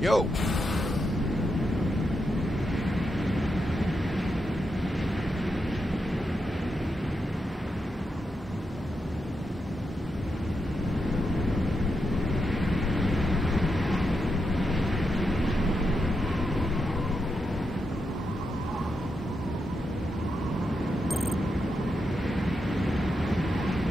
Yo.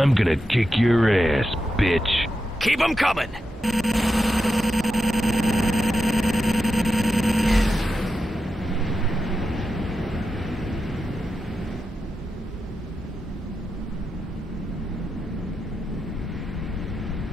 I'm gonna kick your ass, bitch. Keep 'em coming.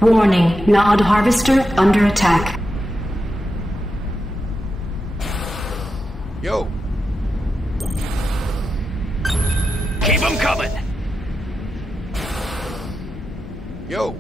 Warning, Nod Harvester under attack. Yo. Keep 'em coming. Yo.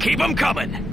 Keep 'em coming.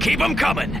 Keep 'em coming.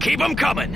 Keep 'em coming.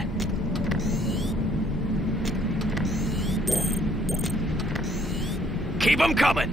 Keep 'em coming.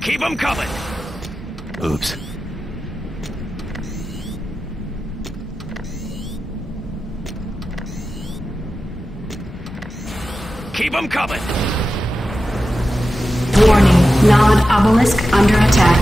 Keep 'em coming. Keep 'em coming. Warning, Nod Obelisk under attack.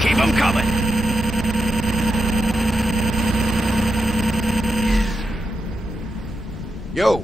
Keep 'em coming. Yo.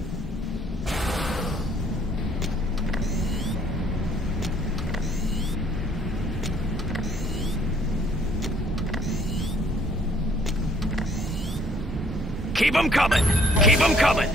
Keep 'em coming. Keep 'em coming.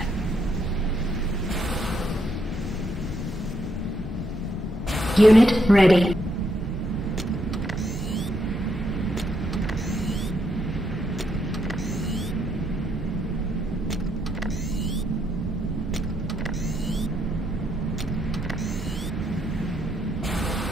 Unit ready.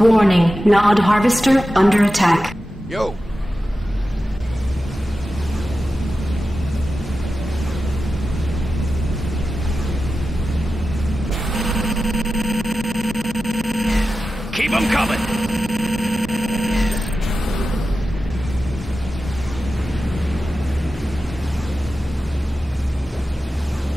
Warning, Nod Harvester under attack. Yo.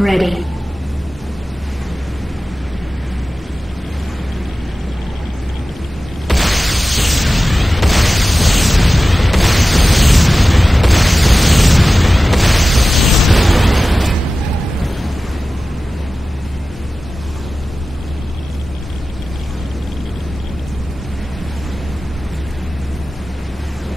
Ready.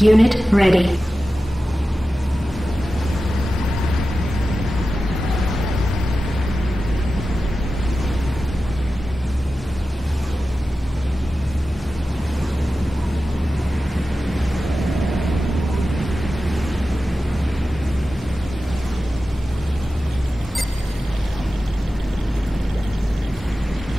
Unit ready.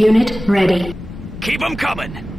Unit ready. Keep them coming!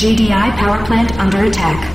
GDI power plant under attack.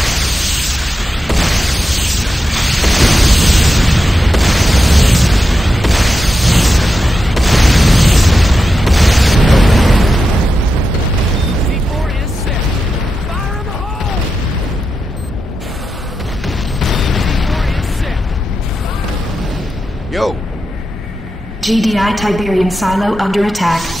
GDI Tiberium silo under attack.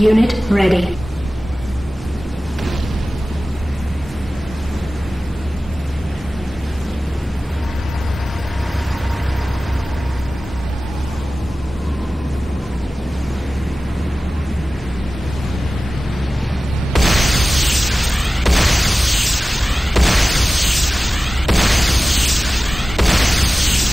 Unit ready.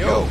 Yo.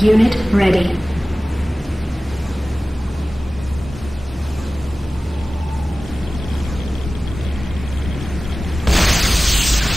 Unit ready.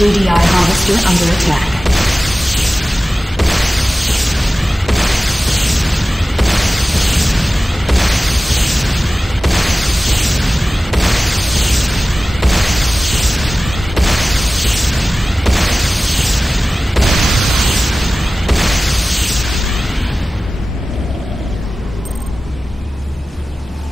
GDI harvester under attack.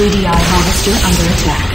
GDI harvester under attack.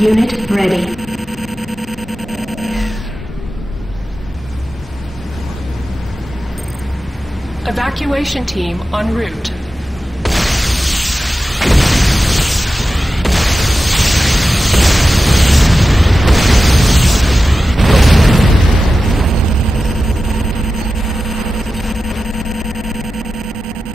Unit ready. Evacuation team en route.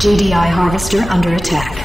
GDI harvester under attack.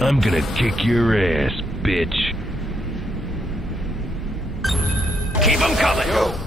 I'm gonna kick your ass, bitch. Keep them coming. Yo.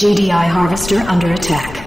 GDI harvester under attack.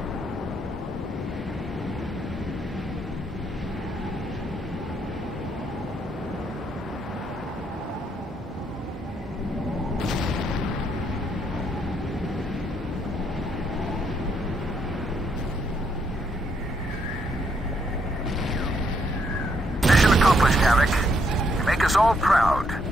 Mission accomplished, Havoc. You make us all proud.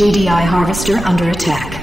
GDI harvester under attack.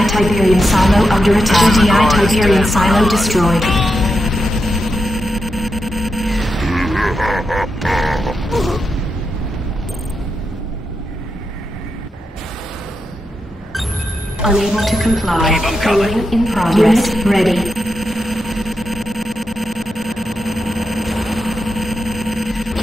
GDI Tiberium silo under attack. GDI Tiberium silo destroyed. Unable to comply. Keep 'em coming. Training in progress. Unit ready.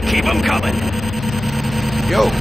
Keep them coming. Yo,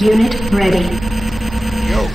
Unit ready. yo.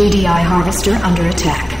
GDI harvester under attack.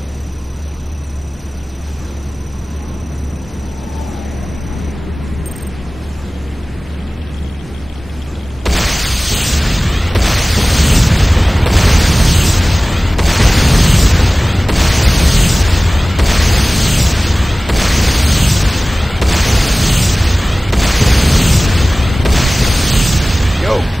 Yo,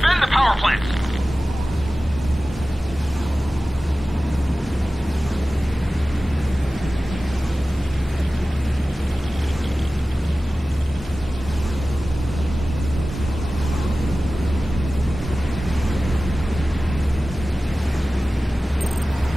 Defend the power plants.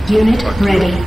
Unit ready.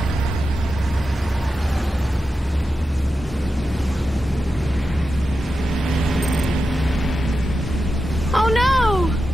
Oh no!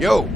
yo.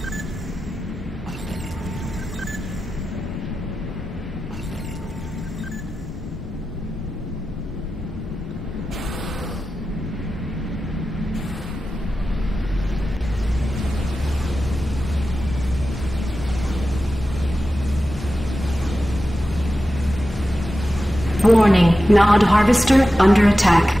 Warning, Nod harvester under attack.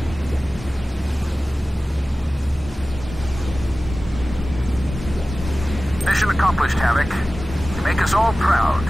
Mission accomplished, Havoc. You make us all proud.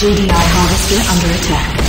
GDI harvester under attack.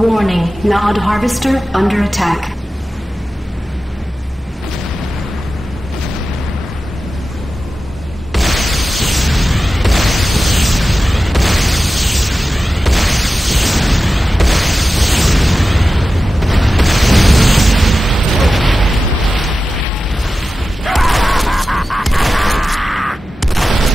Warning, Nod harvester under attack.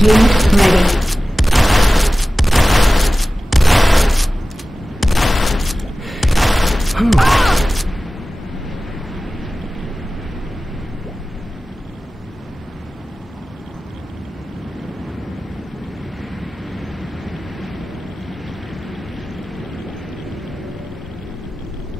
Unit ready.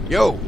Yo,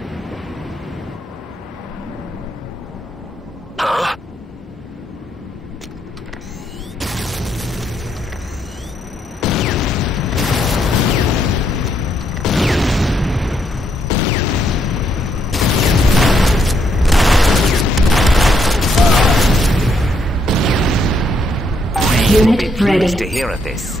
will Unit be pleased ready. To hear of this.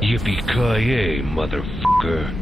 Yippee-ki-yay, motherfucker.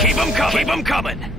Keep 'em coming! Keep 'em coming!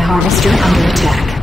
Harvester under attack.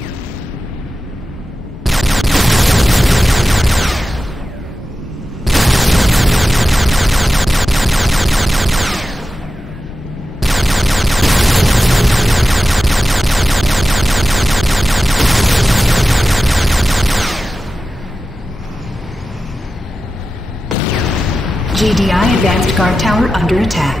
GDI advanced guard tower under attack.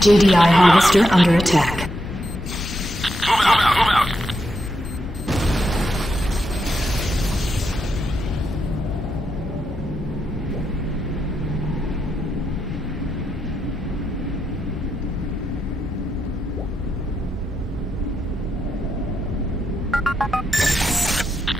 GDI harvester under attack. Move out, move out, move out.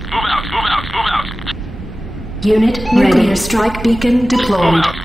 Move out, move out, move out. Unit nuclear strike beacon deployed.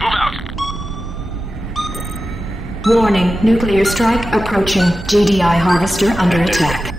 Out, move out. Warning, nuclear strike approaching. GDI harvester under attack.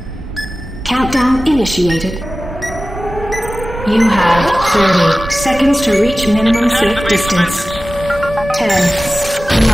Countdown initiated. You have 30 seconds to reach minimum safe distance. 10, 9,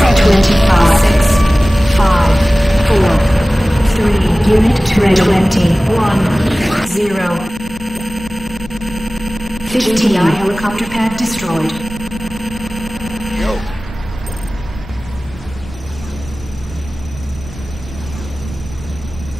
8, 25, 6, 5, 4, 3, unit ready. 21, 0. 15 helicopter pad destroyed. Yo.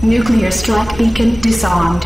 Nuclear strike beacon disarmed.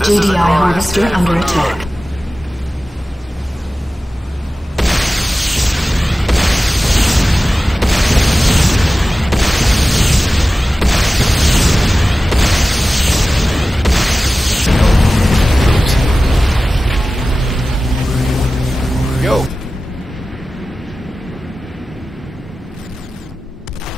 GDI harvester under attack.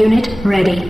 Unit ready.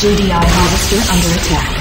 GDI harvester under attack.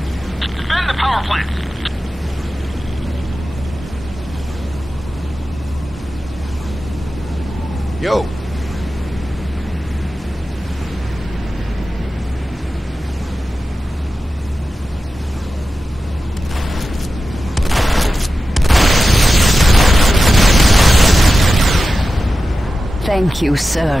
Thank you, sir.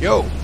Yo.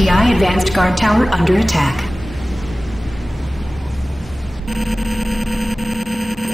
GDI advanced guard tower under attack.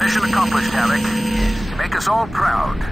Mission accomplished. You make us all proud.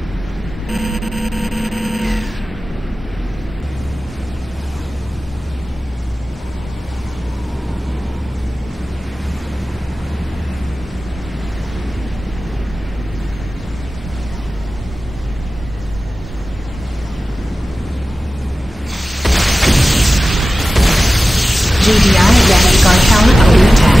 GDI guard tower under attack.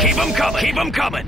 Keep them coming. Keep them coming.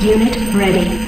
Unit ready.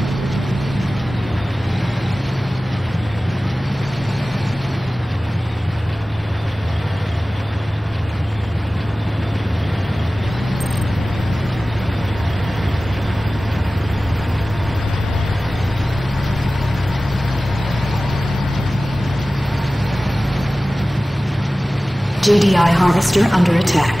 GDI harvester under attack.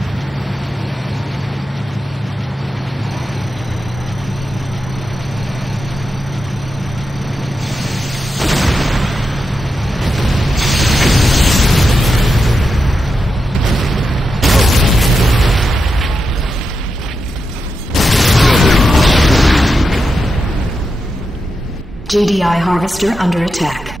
GDI harvester under attack.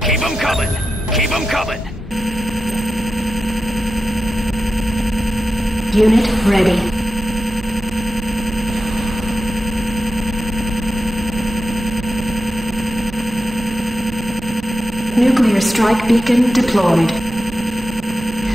Keep 'em coming. Keep them coming. Unit ready. Nuclear strike beacon deployed.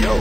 Yo.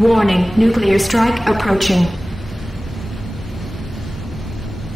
Warning, nuclear strike approaching.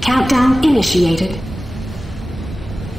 Countdown initiated.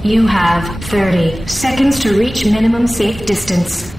You have 30 seconds to reach minimum safe distance.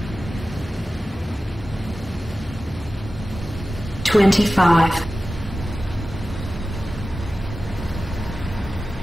25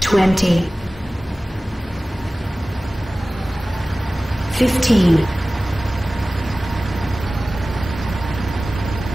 20 15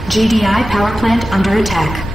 GDI power plant under attack.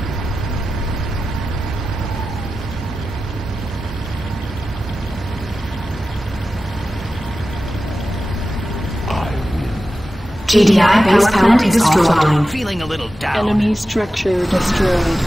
GDI base power is offline. Feeling a little down. Enemy structure destroyed.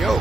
Yo.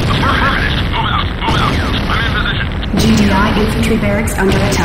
Move out, move out. I'm in position. GDI infantry barracks under attack.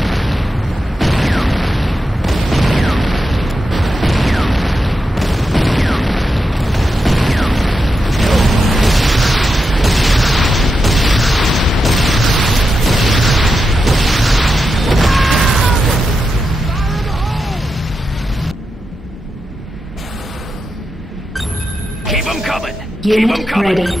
Unit ready.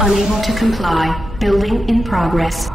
Unable to comply. Building in progress.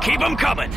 Keep 'em coming.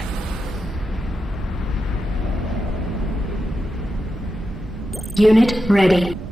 Unit ready.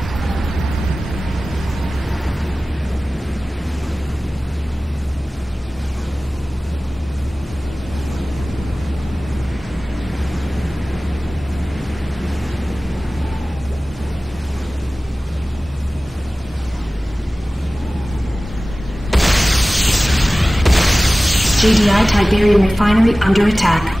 GDI Tiberium refinery under attack.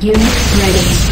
Unit ready.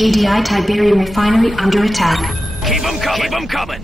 GDI Tiberium refinery under attack. Keep 'em coming. Keep 'em coming.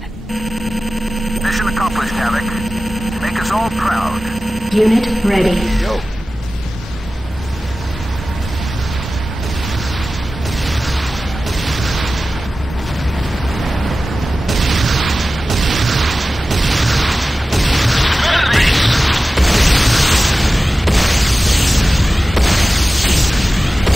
Mission accomplished, Havoc. Make us all proud. Unit ready. Yo.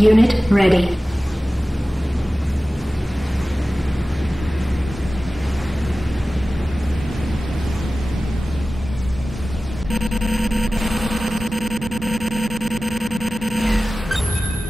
Unit ready.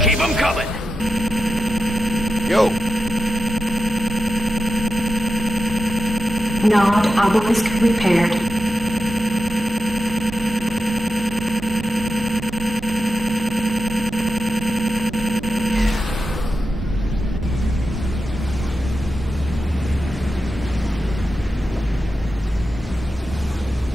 Keep 'em coming. Yo. Nod obelisk repaired.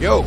Yo.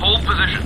Hold position.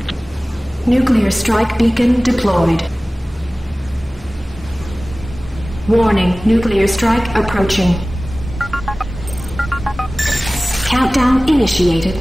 Nuclear strike beacon deployed. Warning, nuclear strike approaching. Countdown initiated.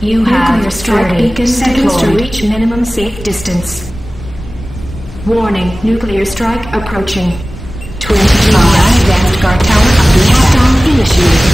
You have nuclear strike beacon seconds to reach minimum safe distance. Warning, nuclear strike approaching. 25 advanced guard tower under countdown initiated.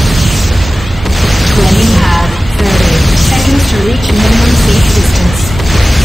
20 you have 30 seconds to reach minimum safe distance.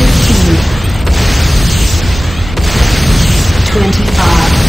15 25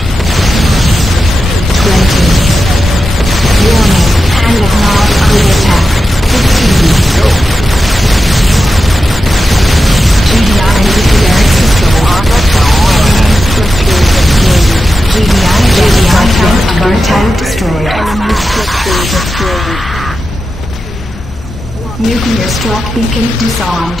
Strike beacon disarmed.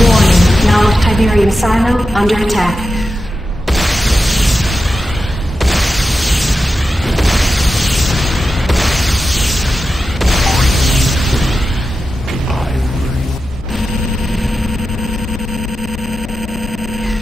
Warning, now Tiberium silo under attack.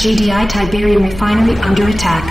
GDI Tiberium refinery under attack.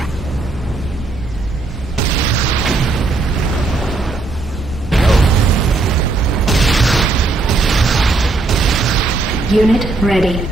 Unit ready.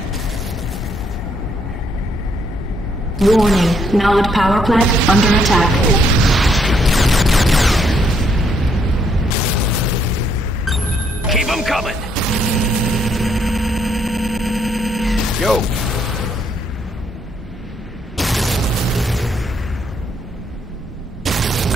Warning, Nod power plant under attack.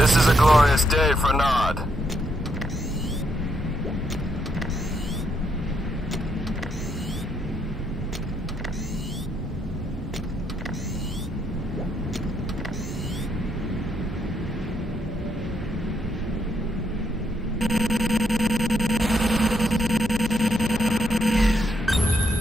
This is a glorious day for Nod.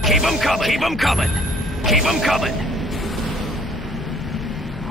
Keep them coming. Keep them coming. Keep them coming.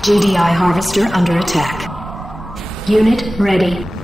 GDI harvester under attack. Unit ready.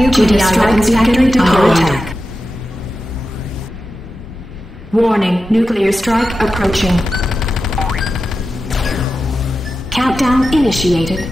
Nuclear strike factory under attack. Warning, nuclear strike approaching. Countdown initiated.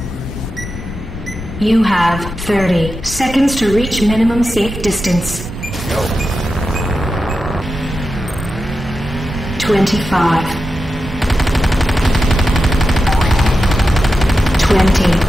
You have 30 seconds to reach minimum safe distance. 25 20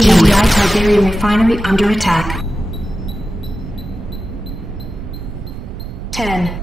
GDI Tiberium refinery under attack. 10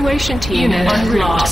Evacuation team Unit lost.